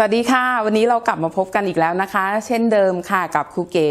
สวัสดีค่ะ วันนี้เรากลับมาพบกันอีกแล้วนะคะ เช่นเดิมค่ะกับครูเก๋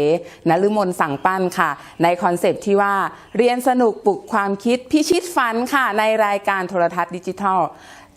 นฤมลสั่งปั้นค่ะ ในคอนเซปที่ว่าเรียนสนุกปลุกความคิดพิชิตฝันค่ะ ในรายการโทรทัศน์ดิจิทัล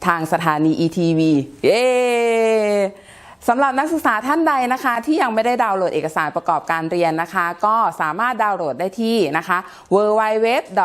ทางสถานี ETV เย้ สำหรับนักศึกษาท่านใดนะคะ ที่ยังไม่ได้ดาวน์โหลดเอกสารประกอบการเรียนนะคะ ก็สามารถดาวน์โหลดได้ที่นะคะ www.nfe.go.th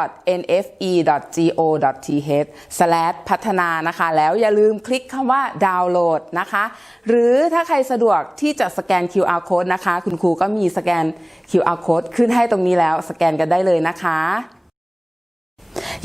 พัฒนานะคะ แล้วอย่าลืมคลิกคำว่าดาวน์โหลดนะคะ หรือถ้าใครสะดวกที่จะสแกน QR code นะคะ คุณครูก็มีสแกน QR code ขึ้นให้ตรงนี้แล้วสแกนกันได้เลยนะคะ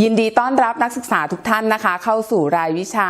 ยินดีต้อนรับนักศึกษาทุกท่านนะคะ เข้าสู่รายวิชา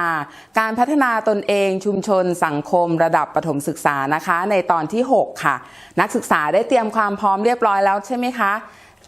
การพัฒนาตนเองชุมชนสังคมระดับประถมศึกษานะคะ ในตอนที่ 6 ค่ะ นักศึกษาได้เตรียมความพร้อมเรียบร้อยแล้วใช่ไหมคะ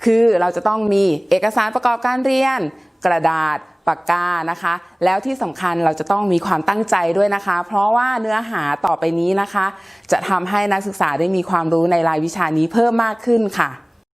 คือเราจะต้องมีเอกสารประกอบการเรียน กระดาษปากกานะคะ แล้วที่สำคัญเราจะต้องมีความตั้งใจด้วยนะคะ เพราะว่าเนื้อหาต่อไปนี้นะคะ จะทำให้นักศึกษาได้มีความรู้ในรายวิชานี้เพิ่มมากขึ้นค่ะ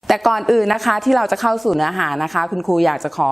แต่ก่อนอื่นนะคะที่เราจะเข้าสู่เนื้อหานะคะ คุณครูอยากจะขอ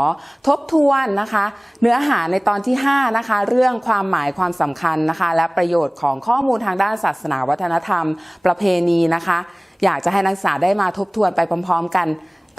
ทบทวนนะคะ เนื้อหาในตอนที่ 5 นะคะ เรื่องความหมายความสำคัญนะคะ และประโยชน์ของข้อมูลทางด้านศาสนาวัฒนธรรม ประเพณีนะคะ อยากจะให้นักศึกษาได้มาทบทวนไปพร้อม ๆ กัน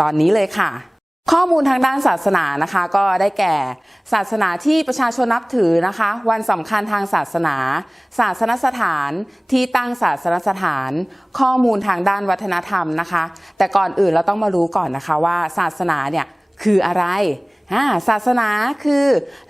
ตอนนี้เลยค่ะ ข้อมูลทางด้านศาสนานะคะก็ได้แก่ ศาสนาที่ประชาชนนับถือนะคะ วันสำคัญทางศาสนา ศาสนสถานที่ตั้งศาสนสถาน ข้อมูลทางด้านวัฒนธรรมนะคะ แต่ก่อนอื่นเราต้องมารู้ก่อนนะคะว่าศาสนาเนี่ยคืออะไรศาสนาคือ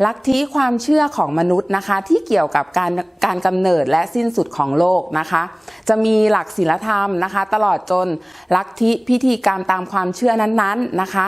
ลัทธิความเชื่อของมนุษย์นะคะ ที่เกี่ยวกับการการกำเนิดและสิ้นสุดของโลกนะคะ จะมีหลักศีลธรรมนะคะ ตลอดจนลัทธิพิธีกรรมตามความเชื่อนั้นๆนะคะ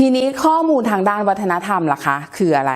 ทีนี้ข้อมูลทางด้านวัฒนธรรมล่ะคะคืออะไร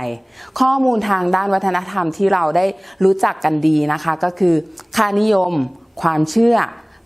ข้อมูลทางด้านวัฒนธรรมที่เราได้รู้จักกันดีนะคะ ก็คือ ค่านิยม ความเชื่อ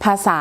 ภาษา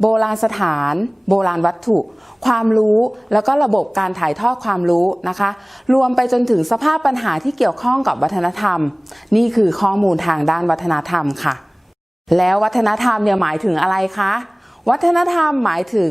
โบราณสถาน โบราณวัตถุ ความรู้แล้วก็ระบบการถ่ายทอดความรู้นะคะ รวมไปจนถึงสภาพปัญหาที่เกี่ยวข้องกับวัฒนธรรม นี่คือข้อมูลทางด้านวัฒนธรรมค่ะ แล้ววัฒนธรรมเนี่ยหมายถึงอะไรคะ วัฒนธรรมหมายถึง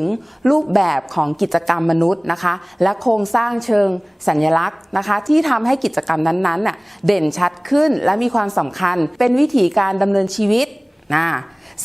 รูปแบบของกิจกรรมมนุษย์นะคะ และโครงสร้างเชิงสัญลักษณ์นะคะ ที่ทำให้กิจกรรมนั้นๆน่ะเด่นชัดขึ้นและมีความสำคัญ เป็นวิถีการดำเนินชีวิตนะ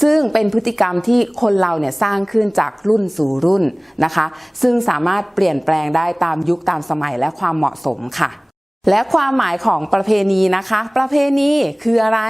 ซึ่งเป็นพฤติกรรมที่คนเราเนี่ยสร้างขึ้นจากรุ่นสู่รุ่นนะคะ ซึ่งสามารถเปลี่ยนแปลงได้ตามยุคตามสมัยและความเหมาะสมค่ะ และความหมายของประเพณีนะคะ ประเพณีคืออะไร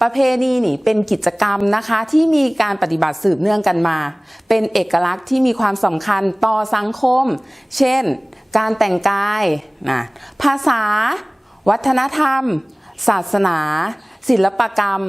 ประเพณีนี่เป็นกิจกรรมนะคะที่มีการปฏิบัติสืบเนื่องกันมา เป็นเอกลักษณ์ที่มีความสำคัญต่อสังคม เช่น การแต่งกายนะภาษา วัฒนธรรม ศาสนา ศิลปกรรม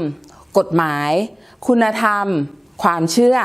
กฎหมาย คุณธรรม ความเชื่อ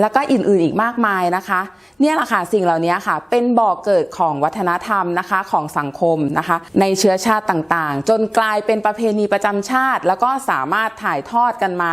แล้วก็อื่นๆอีกมากมายนะคะ เนี่ยแหละค่ะสิ่งเหล่านี้ค่ะ เป็นบ่อกเกิดของวัฒนธรรมนะคะของสังคมนะคะ ในเชื้อชาติต่างๆ จนกลายเป็นประเพณีประจำชาติ แล้วก็สามารถถ่ายทอดกันมา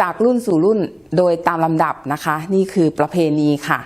จากรุ่นสู่รุ่นโดยตามลำดับนะคะ นี่คือประเพณีค่ะ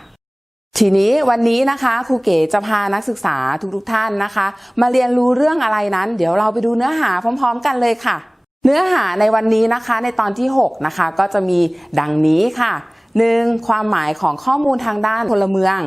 ทีนี้วันนี้นะคะครูเก๋จะพานักศึกษาทุกๆท่านนะคะ มาเรียนรู้เรื่องอะไรนั้น เดี๋ยวเราไปดูเนื้อหาพร้อม ๆ กันเลยค่ะ เนื้อหาในวันนี้นะคะในตอนที่ 6 นะคะ ก็จะมีดังนี้ค่ะ 1. ความหมายของข้อมูลทางด้านพลเมือง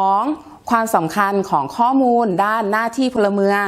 2. ความสำคัญของข้อมูลด้านหน้าที่พลเมือง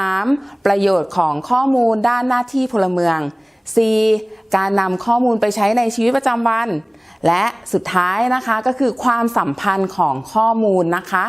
3. ประโยชน์ของข้อมูลด้านหน้าที่พลเมือง 4. การนำข้อมูลไปใช้ในชีวิตประจำวัน และสุดท้ายนะคะก็คือความสัมพันธ์ของข้อมูลนะคะ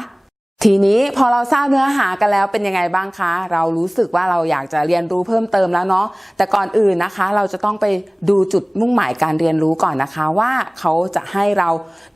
ทีนี้พอเราทราบเนื้อหากันแล้วเป็นยังไงบ้างคะ เรารู้สึกว่าเราอยากจะเรียนรู้เพิ่มเติมแล้วเนาะแต่ก่อนอื่นนะคะ เราจะต้องไปดูจุดมุ่งหมายการเรียนรู้ก่อนนะคะ ว่าเขาจะให้เรา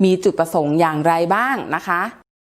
มีจุดประสงค์อย่างไรบ้างนะคะ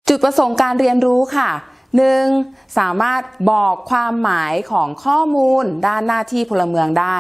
จุดประสงค์การเรียนรู้ค่ะ 1. สามารถบอกความหมายของข้อมูลด้านหน้าที่พลเมืองได้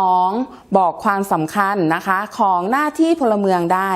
2. บอกความสำคัญนะคะ ของหน้าที่พลเมืองได้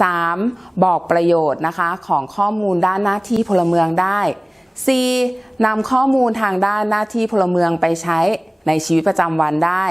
3. บอกประโยชน์นะคะของข้อมูลด้านหน้าที่พลเมืองได้ 4. นำข้อมูลทางด้านหน้าที่พลเมืองไปใช้ในชีวิตประจำวันได้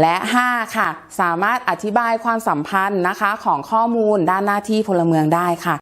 และ 5 ค่ะ สามารถอธิบายความสัมพันธ์นะคะของข้อมูลด้านหน้าที่พลเมืองได้ค่ะ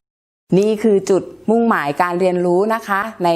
นี่คือจุดมุ่งหมายการเรียนรู้นะคะ ใน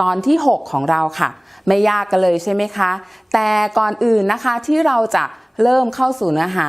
ตอนที่ 6 ของเราค่ะ ไม่ยากกันเลยใช่ไหมคะ แต่ก่อนอื่นนะคะที่เราจะเริ่มเข้าสู่เนื้อหา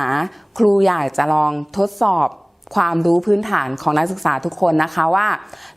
ครูอยากจะลองทดสอบ ความรู้พื้นฐานของนักศึกษาทุกคนนะคะว่า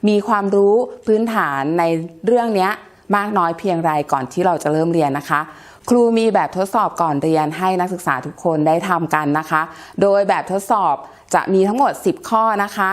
มีความรู้พื้นฐานในเรื่องนี้มากน้อยเพียงไรก่อนที่เราจะเริ่มเรียนนะคะ ครูมีแบบทดสอบก่อนเรียนให้นักศึกษาทุกคนได้ทำกันนะคะ โดยแบบทดสอบจะมีทั้งหมด 10 ข้อนะคะ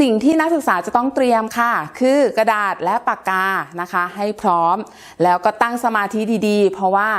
สิ่งที่นักศึกษาจะต้องเตรียมค่ะ คือกระดาษและปากกานะคะ ให้พร้อม แล้วก็ตั้งสมาธิดีๆ เพราะว่า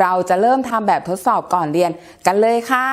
เราจะเริ่มทำแบบทดสอบก่อนเรียนกันเลยค่ะ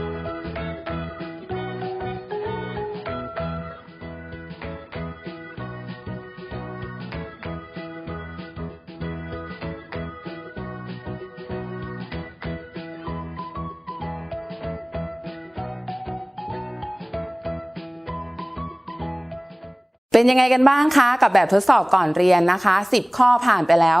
เป็นยังไงกันบ้างคะกับแบบทดสอบก่อนเรียนนะคะ 10 ข้อผ่านไปแล้ว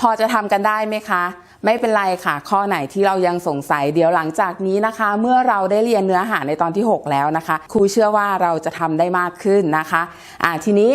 พอจะทำกันได้ไหมคะ ไม่เป็นไรค่ะ ข้อไหนที่เรายังสงสัยเดี๋ยวหลังจากนี้นะคะ เมื่อเราได้เรียนเนื้อหาในตอนที่ 6 แล้วนะคะครูเชื่อว่าเราจะทำได้มากขึ้นนะคะอ่าทีนี้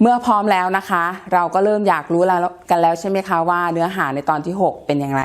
เมื่อพร้อมแล้วนะคะ เราก็เริ่มอยากรู้แล้วกันแล้วใช่ไหมคะว่าเนื้อหาในตอนที่ 6 เป็นอย่างไร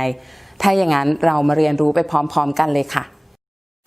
ถ้าอย่างนั้นเรามาเรียนรู้ไปพร้อม ๆ กันเลยค่ะ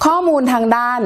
ข้อมูลทางด้าน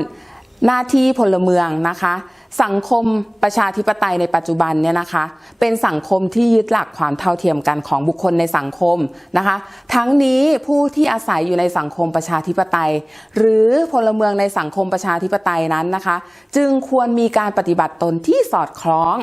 หน้าที่พลเมืองนะคะ สังคมประชาธิปไตยในปัจจุบันเนี่ยนะคะ เป็นสังคมที่ยึดหลักความเท่าเทียมกันของบุคคลในสังคมนะคะ ทั้งนี้ผู้ที่อาศัยอยู่ในสังคมประชาธิปไตย หรือพลเมืองในสังคมประชาธิปไตยนั้นนะคะ จึงควรมีการปฏิบัติตนที่สอดคล้อง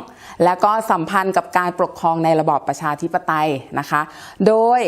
และก็สัมพันธ์กับการปกครองในระบอบประชาธิปไตยนะคะ โดย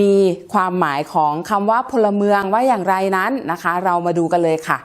มีความหมายของคำว่าพลเมืองว่าอย่างไรนั้นนะคะ เรามาดูกันเลยค่ะ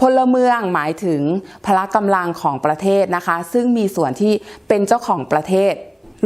พลเมืองหมายถึงพละกำลังของประเทศนะคะ ซึ่งมีส่วนที่เป็นเจ้าของประเทศ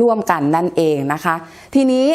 ร่วมกันนั่นเองนะคะ ทีนี้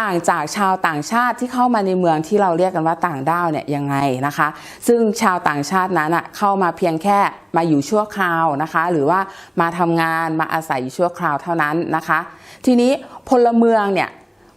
ต่างจากชาวต่างชาติที่เข้ามาในเมืองที่เราเรียกกันว่าต่างด้าวเนี่ยยังไงนะคะ ซึ่งชาวต่างชาตินั้นอะเข้ามาเพียงแค่มาอยู่ชั่วคราวนะคะ หรือว่ามาทำงานมาอาศัยอยู่ชั่วคราวเท่านั้นนะคะ ทีนี้พลเมืองเนี่ย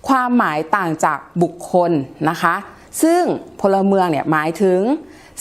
ความหมายต่างจากบุคคลนะคะ ซึ่งพลเมืองเนี่ยหมายถึง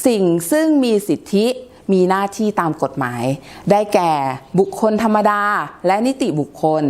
สิ่งซึ่งมีสิทธิมีหน้าที่ตามกฎหมาย ได้แก่บุคคลธรรมดาและนิติบุคคล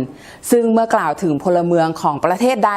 ซึ่งเมื่อกล่าวถึงพลเมืองของประเทศใด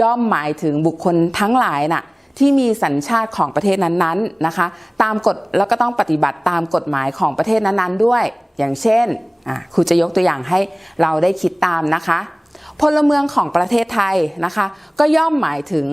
ย่อมหมายถึงบุคคลทั้งหลายน่ะที่มีสัญชาติของประเทศนั้นๆนะคะตามกฎแล้วก็ต้องปฏิบัติตามกฎหมายของประเทศนั้นๆ ด้วย อย่างเช่นครูจะยกตัวอย่างให้เราได้คิดตามนะคะ พลเมืองของประเทศไทยนะคะ ก็ย่อมหมายถึง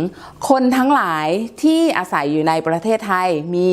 คนทั้งหลายที่อาศัยอยู่ในประเทศไทยมี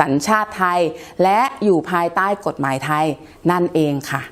สัญชาติไทย และอยู่ภายใต้กฎหมายไทยนั่นเองค่ะ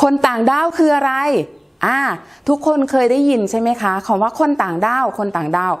คนต่างด้าวคืออะไร อ่าทุกคนเคยได้ยินใช่ไหมคะคำว่าคนต่างด้าว คนต่างด้าว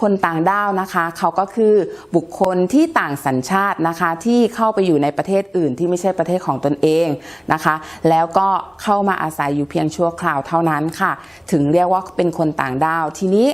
คนต่างด้าวนะคะ เขาก็คือบุคคลที่ต่างสัญชาตินะคะ ที่เข้าไปอยู่ในประเทศอื่นที่ไม่ใช่ประเทศของตนเองนะคะ แล้วก็เข้ามาอาศัยอยู่เพียงชั่วคราวเท่านั้นค่ะ ถึงเรียกว่าเป็นคนต่างด้าวทีนี้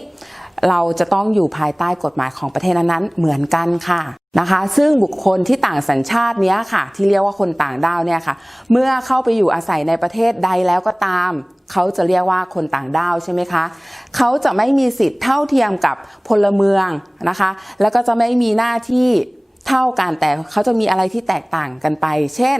เราจะต้องอยู่ภายใต้กฎหมายของประเทศนั้นๆเหมือนกันค่ะนะคะ ซึ่งบุคคลที่ต่างสัญชาติเนี้ยค่ะ ที่เรียกว่าคนต่างด้าวเนี่ยค่ะ เมื่อเข้าไปอยู่อาศัยในประเทศใดแล้วก็ตาม เขาจะเรียกว่าคนต่างด้าวใช่ไหมคะ เขาจะไม่มีสิทธิ์เท่าเทียมกับพลเมืองนะคะ แล้วก็จะไม่มีหน้าที่เท่ากันแต่เขาจะมีอะไรที่แตกต่างกันไป เช่น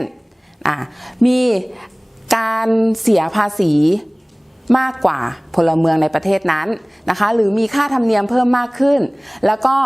มีการเสียภาษี มากกว่าพลเมืองในประเทศนั้นนะคะ หรือมีค่าธรรมเนียมเพิ่มมากขึ้น แล้วก็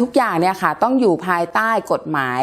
ทุกอย่างเนี่ยค่ะต้องอยู่ภายใต้กฎหมาย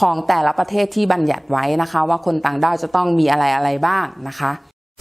ของแต่ละประเทศที่บัญญัติไว้นะคะ ว่าคนต่างด้าวจะต้องมีอะไรอะไรบ้างนะคะ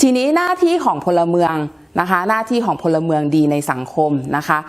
ทีนี้หน้าที่ของพลเมืองนะคะ หน้าที่ของพลเมืองดีในสังคมนะคะ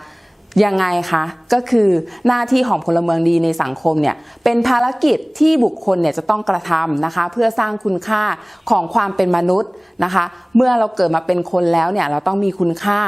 ยังไงคะ ก็คือหน้าที่ของพลเมืองดีในสังคมเนี่ยเป็นภารกิจที่บุคคลเนี่ยจะต้องกระทำนะคะ เพื่อสร้างคุณค่าของความเป็นมนุษย์นะคะ เมื่อเราเกิดมาเป็นคนแล้วเนี่ยเราต้องมีคุณค่า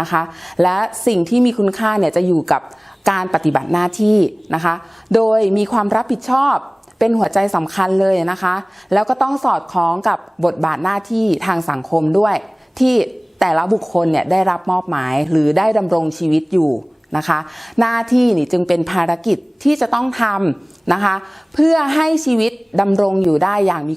นะคะ และสิ่งที่มีคุณค่าเนี่ยจะอยู่กับการปฏิบัติหน้าที่นะคะ โดยมีความรับผิดชอบเป็นหัวใจสำคัญเลยนะคะ แล้วก็ต้องสอดคล้องกับบทบาทหน้าที่ทางสังคมด้วย ที่แต่ละบุคคลเนี่ยได้รับมอบหมายหรือได้ดำรงชีวิตอยู่ นะคะ หน้าที่นี่จึงเป็นภารกิจที่จะต้องทำนะคะ เพื่อให้ชีวิตดำรงอยู่ได้อย่างมี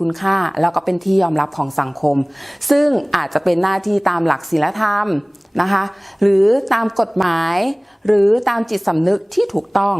คุณค่า แล้วก็เป็นที่ยอมรับของสังคม ซึ่งอาจจะเป็นหน้าที่ตามหลักศีลธรรมนะคะ หรือตามกฎหมาย หรือตามจิตสำนึกที่ถูกต้อง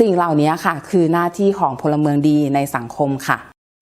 สิ่งเหล่านี้ค่ะ คือหน้าที่ของพลเมืองดีในสังคมค่ะ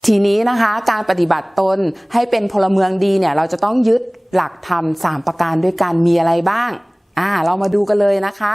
ทีนี้นะคะการปฏิบัติตนให้เป็นพลเมืองดีเนี่ยเราจะต้องยึดหลักธรรมสามประการด้วยกันมีอะไรบ้าง อ่าเรามาดูกันเลยนะคะ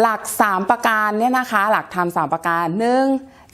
หลักสามประการเนี่ยนะคะ หลักธรรมสามประการหนึ่ง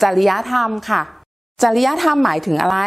จริยธรรมค่ะ จริยธรรมหมายถึงอะไร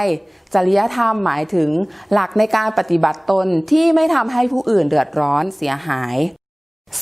จริยธรรมหมายถึงหลักในการปฏิบัติตนที่ไม่ทำให้ผู้อื่นเดือดร้อนเสียหาย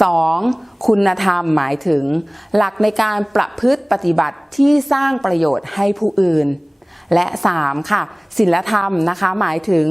2. คุณธรรมหมายถึง หลักในการประพฤติปฏิบัติที่สร้างประโยชน์ให้ผู้อื่น และ 3. ค่ะศีลธรรมนะคะหมายถึง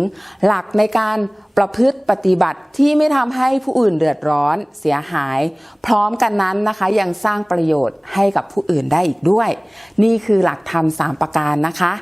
หลักในการประพฤติปฏิบัติที่ไม่ทำให้ผู้อื่นเดือดร้อนเสียหาย พร้อมกันนั้นนะคะยังสร้างประโยชน์ให้กับผู้อื่นได้อีกด้วย นี่คือหลักธรรมสามประการนะคะ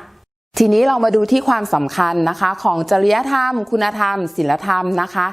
ทีนี้เรามาดูที่ความสำคัญนะคะ ของจริยธรรม คุณธรรมศีลธรรมนะคะ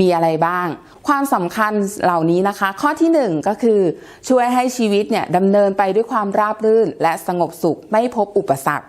มีอะไรบ้าง ความสำคัญเหล่านี้นะคะ ข้อที่หนึ่งก็คือช่วยให้ชีวิตเนี่ยดำเนินไปด้วยความราบรื่น และสงบสุขไม่พบอุปสรรค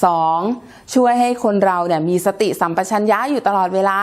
2. ช่วยให้คนเราเนี่ยมีสติสัมปชัญญะอยู่ตลอดเวลา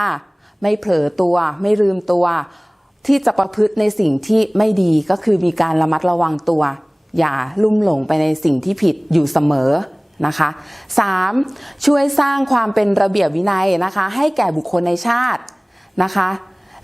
ไม่เผลอตัว ไม่ลืมตัว ที่จะประพฤติในสิ่งที่ไม่ดีก็คือมีการระมัดระวังตัว อย่าลุ่มหลงไปในสิ่งที่ผิดอยู่เสมอนะคะ 3. ช่วยสร้างความเป็นระเบียบวินัยนะคะ ให้แก่บุคคลในชาตินะคะ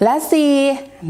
และ C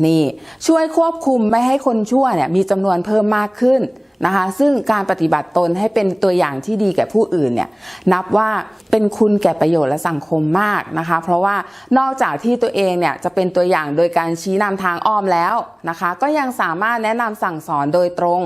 นี่ช่วยควบคุมไม่ให้คนชั่วเนี่ยมีจำนวนเพิ่มมากขึ้น นะคะ ซึ่งการปฏิบัติตนให้เป็นตัวอย่างที่ดีแก่ผู้อื่นเนี่ยนับว่าเป็นคุณแก่ประโยชน์และสังคมมากนะคะ เพราะว่านอกจากที่ตัวเองเนี่ยจะเป็นตัวอย่างโดยการชี้นำทางอ้อมแล้วนะคะ ก็ยังสามารถแนะนำสั่งสอนโดยตรง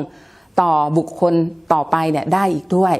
ต่อบุคคลต่อไปเนี่ยได้อีกด้วย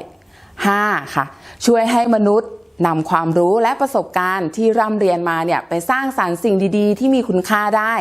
5. ค่ะ ช่วยให้มนุษย์นำความรู้และประสบการณ์ที่ร่ำเรียนมาเนี่ยไปสร้างสารรค์สิ่งดี ๆ ที่มีคุณค่าได้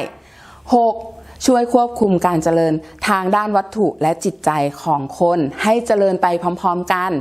6. ช่วยควบคุมการเจริญทางด้านวัตถุและจิตใจของคนให้เจริญไปพร้อมๆกัน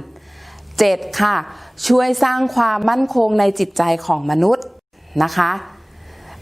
7. ค่ะ ช่วยสร้างความมั่นคงในจิตใจของมนุษย์นะคะ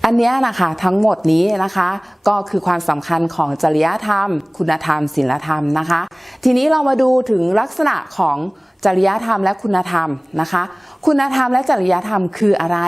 อันนี้นะคะทั้งหมดนี้นะคะ ก็คือความสำคัญของจริยธรรม คุณธรรมศีลธรรมนะคะ ทีนี้เรามาดูถึงลักษณะของจริยธรรมและคุณธรรมนะคะ คุณธรรมและจริยธรรมคืออะไร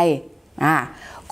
อ่า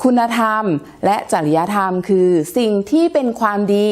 คุณธรรมและจริยธรรมคือสิ่งที่เป็นความดี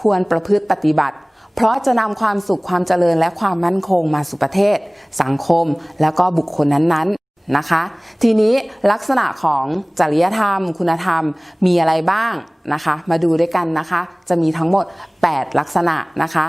ควรประพฤติปฏิบัติ เพราะจะนำความสุขความเจริญและความมั่นคงมาสู่ประเทศ สังคม แล้วก็บุคคลนั้นๆนะคะ ทีนี้ลักษณะของจริยธรรม คุณธรรมมีอะไรบ้างนะคะ มาดูด้วยกันนะคะ จะมีทั้งหมด 8 ลักษณะนะคะ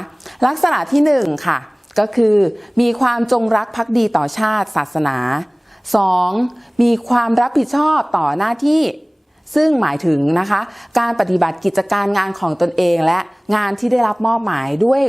ลักษณะที่ 1 ค่ะ ก็คือมีความจงรักภักดีต่อชาติ ศาสนา 2. มีความรับผิดชอบต่อหน้าที่ ซึ่งหมายถึงนะคะ การปฏิบัติกิจการงานของตนเองและงานที่ได้รับมอบหมายด้วย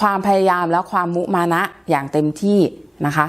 ความพยายามและความมุมานะอย่างเต็มที่นะคะ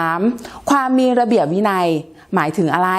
3. ความมีระเบียบวินัยหมายถึงอะไร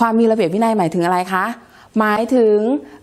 ความมีระเบียบวินัยหมายถึงอะไรคะ หมายถึง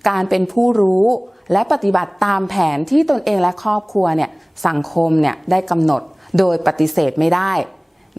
การเป็นผู้รู้และปฏิบัติตามแผนที่ตนเองและครอบครัวเนี่ยสังคมเนี่ยได้กำหนดโดยปฏิเสธไม่ได้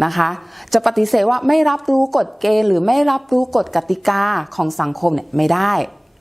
นะคะ จะปฏิเสธว่าไม่รับรู้กฎเกณฑ์หรือไม่รับรู้กฎกติกาของสังคมเนี่ยไม่ได้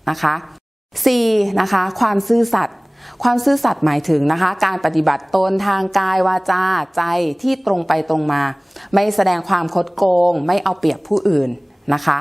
นะคะ 4. นะคะ ความซื่อสัตย์ความซื่อสัตย์หมายถึงนะคะ การปฏิบัติตนทางกายวาจาใจที่ตรงไปตรงมา ไม่แสดงความคดโกง ไม่เอาเปรียบผู้อื่นนะคะ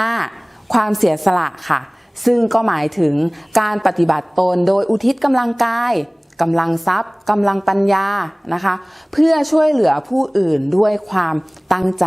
5. ความเสียสละค่ะ ซึ่งก็หมายถึงการปฏิบัติตนโดยอุทิศกำลังกาย กำลังทรัพย์กำลังปัญญานะคะ เพื่อช่วยเหลือผู้อื่นด้วยความตั้งใจ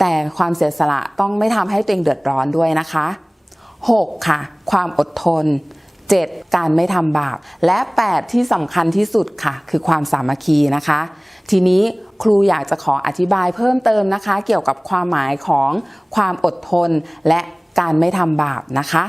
แต่ความเสียสละต้องไม่ทำให้ตัวเองเดือดร้อนด้วยนะคะ 6. ค่ะ ความอดทน 7. การไม่ทำบาป และ 8 ที่สำคัญที่สุดค่ะ คือความสามัคคีนะคะ ทีนี้ครูอยากจะขออธิบายเพิ่มเติมนะคะ เกี่ยวกับความหมายของความอดทนและการไม่ทำบาปนะคะ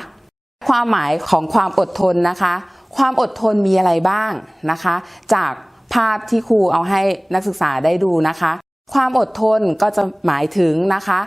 ความหมายของความอดทนนะคะ ความอดทนมีอะไรบ้างนะคะ จากภาพที่ครูเอาให้นักศึกษาได้ดูนะคะ ความอดทนก็จะหมายถึงนะคะ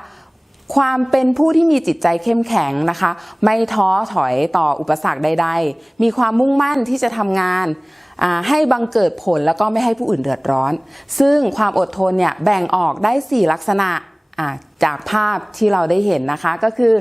ความเป็นผู้ที่มีจิตใจเข้มแข็งนะคะ ไม่ท้อถอยต่ออุปสรรคใด ๆ มีความมุ่งมั่นที่จะทำงานให้บังเกิดผลแล้วก็ไม่ให้ผู้อื่นเดือดร้อน ซึ่งความอดทนเนี่ยแบ่งออกได้ 4 ลักษณะจากภาพที่เราได้เห็นนะคะก็คือ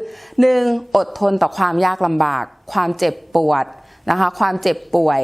1. อดทนต่อความยากลำบาก ความเจ็บปวด นะคะความเจ็บป่วย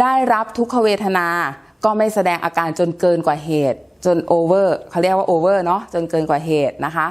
ได้รับทุกขเวทนา ก็ไม่แสดงอาการจนเกินกว่าเหตุ จนโอเวอร์เขาเรียกว่าโอเวอร์เนาะจนเกินกว่าเหตุนะคะ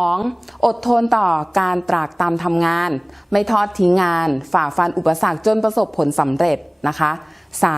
2. อดทนต่อการตรากตามทำงาน ไม่ทอดทิ้งงาน ฝ่าฟันอุปสรรคจนประสบผลสำเร็จนะคะ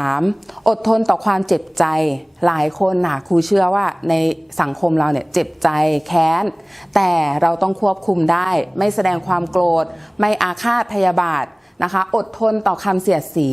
3. อดทนต่อความเจ็บใจ หลายคนนะครูเชื่อว่าในสังคมเราเนี่ยเจ็บใจแค้น แต่เราต้องควบคุมได้ ไม่แสดงความโกรธ ไม่อาฆาตพยาบาท นะคะ อดทนต่อคำเสียดสี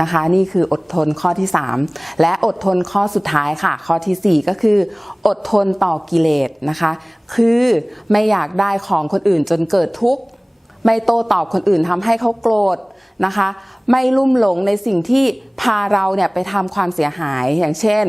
นะคะ นี่คืออดทนข้อที่ 3 และอดทนข้อสุดท้ายค่ะ ข้อทีสี่ 4 ก็คือ อดทนต่อกิเลสนะคะ คือไม่อยากได้ของคนอื่นจนเกิดทุกข์ไม่โต้ตอบคนอื่นทำให้เขาโกรธนะคะ ไม่ลุ่มหลงในสิ่งที่พาเราเนี่ยไปทำความเสียหายอย่างเช่น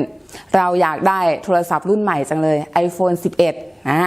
เราอยากได้โทรศัพท์รุ่นใหม่จังเลย iPhone 11อ่า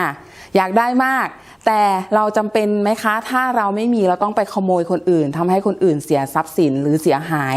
อยากได้มาก แต่เราจำเป็นไหมคะ ถ้าเราไม่มีเราต้องไปขโมยคนอื่นทำให้คนอื่นเสียทรัพย์สินหรือเสียหาย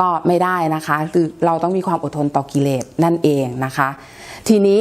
ก็ไม่ได้นะคะคือเราต้องมีความอดทนต่อกิเลสนั่นเองนะคะ ทีนี้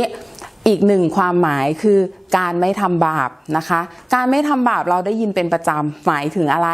อีกหนึ่งความหมายคือการไม่ทำบาปนะคะ การไม่ทำบาปเราได้ยินเป็นประจำหมายถึงอะไร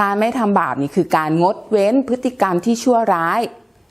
การไม่ทำบาปนี่คือการงดเว้นพฤติกรรมที่ชั่วร้าย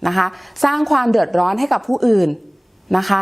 นะคะ สร้างความเดือดร้อนให้กับผู้อื่นนะคะ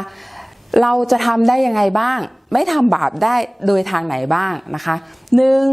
เราจะทำได้ยังไงบ้าง ไม่ทำบาปได้โดยทางไหนบ้างนะคะหนึ่ง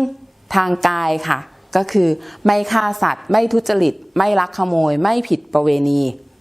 ทางกายค่ะ ก็คือไม่ฆ่าสัตว์ ไม่ทุจริต ไม่ลักขโมย ไม่ผิดประเวณี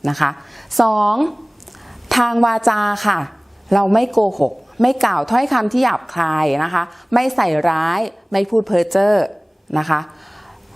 นะคะสองทางวาจาค่ะ เราไม่โกหก ไม่กล่าวถ้อยคำที่หยาบคายนะคะ ไม่ใส่ร้าย ไม่พูดเพ้อเจ้อนะคะ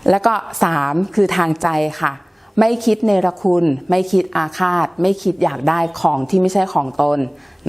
แล้วก็สามคือทางใจค่ะ ไม่คิดเนรคุณ ไม่คิดอาฆาต ไม่คิดอยากได้ของที่ไม่ใช่ของตน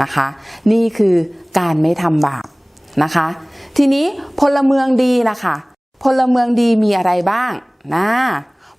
นะคะ นี่คือการไม่ทำบาปนะคะ ทีนี้พลเมืองดีนะคะ พลเมืองดีมีอะไรบ้างนะ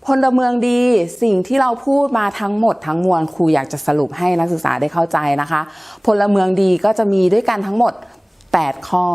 พลเมืองดีสิ่งที่เราพูดมาทั้งหมดทั้งมวลครูอยากจะสรุปให้นักศึกษาได้เข้าใจนะคะ พลเมืองดีก็จะมีด้วยกันทั้งหมด 8 ข้อ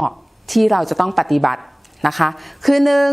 ที่เราจะต้องปฏิบัตินะคะ คือหนึ่ง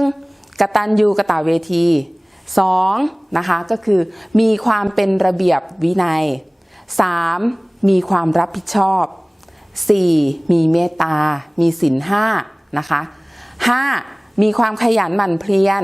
กตัญญูกตเวที สองนะคะก็คือมีความเป็นระเบียบวินัย 3. มีความรับผิดชอบ 4. มีเมตตา มีศีลห้านะคะ 5. มีความขยันหมั่นเพียร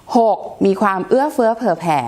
6. มีความเอื้อเฟื้อเผื่อแผ่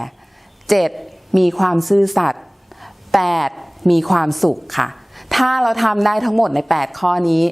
7. มีความซื่อสัตย์ 8. มีความสุขค่ะ ถ้าเราทำได้ทั้งหมดใน 8 ข้อนี้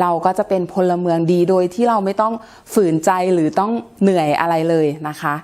เราก็จะเป็นพลเมืองดีโดยที่เราไม่ต้องฝืนใจหรือต้องเหนื่อยอะไรเลยนะคะ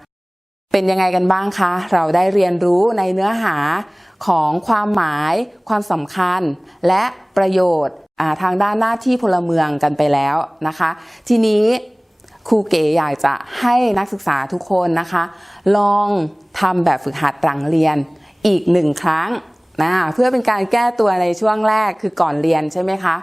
เป็นยังไงกันบ้างคะ เราได้เรียนรู้ในเนื้อหาของความหมาย ความสำคัญ และประโยชน์ทางด้านหน้าที่พลเมืองกันไปแล้วนะคะ ทีนี้ครูเก๋อยากจะให้นักศึกษาทุกคนนะคะ ลองทำแบบฝึกหัดหลังเรียนอีกหนึ่งครั้งนะเพื่อเป็นการแก้ตัวในช่วงแรกคือก่อนเรียนใช่ไหมคะ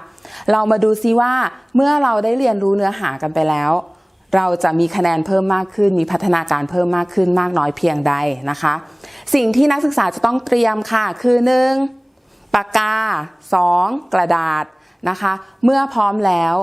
เรามาดูซิว่าเมื่อเราได้เรียนรู้เนื้อหากันไปแล้ว เราจะมีคะแนนเพิ่มมากขึ้น มีพัฒนาการเพิ่มมากขึ้นมากน้อยเพียงใดนะคะ สิ่งที่นักศึกษาจะต้องเตรียมค่ะ คือ 1. ปากกา 2. กระดาษนะคะ เมื่อพร้อมแล้ว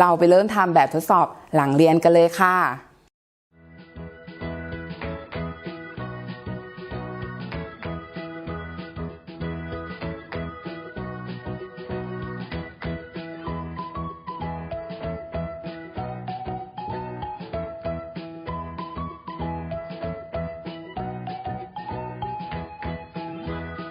เราไปเริ่มทำแบบทดสอบหลังเรียนกันเลยค่ะ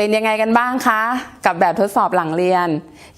เป็นยังไงกันบ้างคะ กับแบบทดสอบหลังเรียน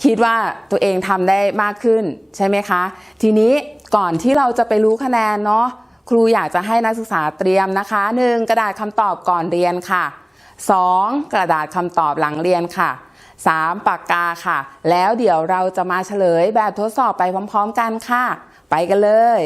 คิดว่าตัวเองทำได้มากขึ้นใช่ไหมคะ ทีนี้ก่อนที่เราจะไปรู้คะแนนเนาะครูอยากจะให้นักศึกษาเตรียมนะคะ 1. กระดาษคำตอบก่อนเรียนค่ะ 2. กระดาษคำตอบหลังเรียนค่ะ 3. ปากกาค่ะ แล้วเดี๋ยวเราจะมาเฉลยแบบทดสอบไปพร้อม ๆ กันค่ะ ไปกันเลย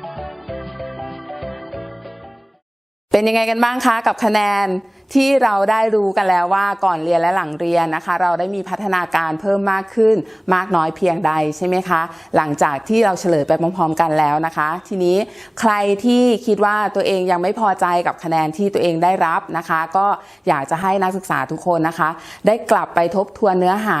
เป็นยังไงกันบ้างคะกับคะแนนที่เราได้รู้กันแล้วว่าก่อนเรียนและหลังเรียนนะคะ เราได้มีพัฒนาการเพิ่มมากขึ้นมากน้อยเพียงใดใช่ไหมคะ หลังจากที่เราเฉลยไปพร้อมๆกันแล้วนะคะ ทีนี้ใครที่คิดว่าตัวเองยังไม่พอใจกับคะแนนที่ตัวเองได้รับนะคะ ก็อยากจะให้นักศึกษาทุกคนนะคะ ได้กลับไปทบทวนเนื้อหา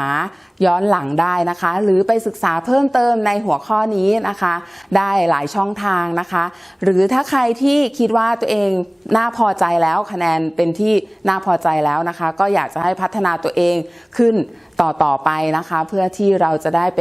ย้อนหลังได้นะคะ หรือไปศึกษาเพิ่มเติมในหัวข้อนี้นะคะ ได้หลายช่องทางนะคะ หรือถ้าใครที่คิดว่าตัวเองน่าพอใจแล้วคะแนนเป็นที่น่าพอใจแล้วนะคะ ก็อยากจะให้พัฒนาตัวเองขึ้นต่อต่อไปนะคะ เพื่อที่เราจะได้ไป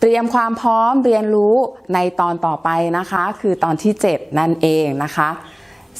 เตรียมความพร้อมเรียนรู้ในตอนต่อไปนะคะ คือตอนที่ 7 นั่นเองนะคะ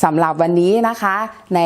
สำหรับวันนี้นะคะ ใน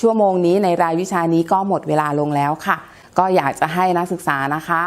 ชั่วโมงนี้ในรายวิชานี้ก็หมดเวลาลงแล้วค่ะ ก็อยากจะให้นักศึกษานะคะ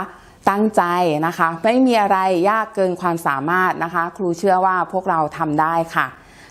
ตั้งใจนะคะ ไม่มีอะไรยากเกินความสามารถนะคะ ครูเชื่อว่าพวกเราทำได้ค่ะ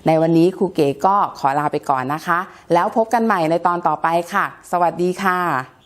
ในวันนี้ครูเก๋ก็ขอลาไปก่อนนะคะ แล้วพบกันใหม่ในตอนต่อไปค่ะ สวัสดีค่ะ